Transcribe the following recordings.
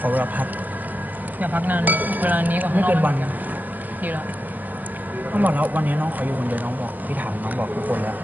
ขอเวลาพักอย่าพักนาน เวลานี้กว่าไม่เกินวันนะดีแล้วน้องบอกแล้ววันนี้น้องขออยู่คนเดียวน้องบอกพี่ถามน้องบอกทุกคนแล้ว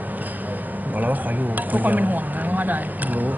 บอกแล้วว่าขออยู่ทุกคนเป็นห่วงนะต้องเข้าใจรู้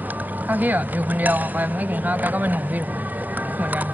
ถ้าพี่อะอยู่คนเดียวออกไปไม่กินข้าวแกก็เป็นห่วงพี่เหมือนกัน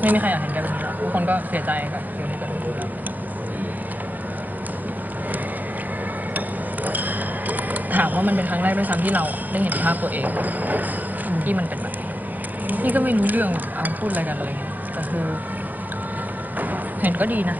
ไม่มีใครอยากเห็นแกแบบนี้หรอกทุกคนก็เสียใจกับสิ่งที่เกิดขึ้นแล้วถามว่ามันเป็นครั้งแรกด้วยซ้ำที่เราได้เห็นภาพตัวเองที่มันเป็นแบบนี้ นี่ก็ไม่รู้เรื่องเอาพูดอะไรกันอะไรเงี้ยแต่คือ เห็นก็ดีนะ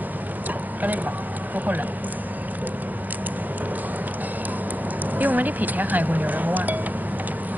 ก็เลยบอกทุกคนแหละพี่ว่าไม่ได้ผิดแค่ใครคนเดียวนะเพราะว่า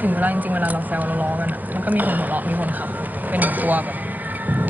ถึงเวลาจริงๆเวลาเราแซวเราล้อกันอะมันก็มีคนหัวเราะมีคนขำเป็นตัวแบบ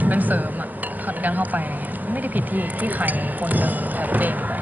เป็นเสริมอะขัดกันเข้าไปอะไรเงี้ยไม่ได้ผิดที่ที่ใครคนหนึ่งชัดเจนแต่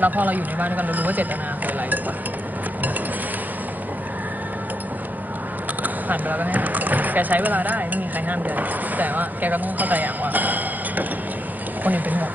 แล้วพอเราอยู่ในบ้านด้วยกันเรารู้ว่าเจตนาคืออะไรถูกปะ ผ่านไปแล้วก็ให้ผ่านแกใช้เวลาได้ไม่มีใครห้ามแกแต่ว่าแกก็ต้องเข้าใจอย่างว่า คนอื่นเป็นห่วง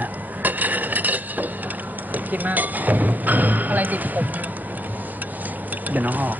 นะคิดมาก อะไรติดผม เดี๋ยวน้องออก